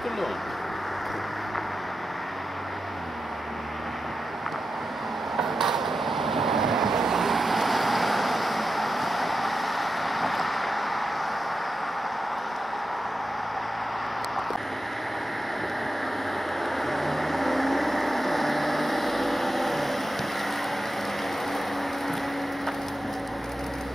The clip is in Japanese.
ところ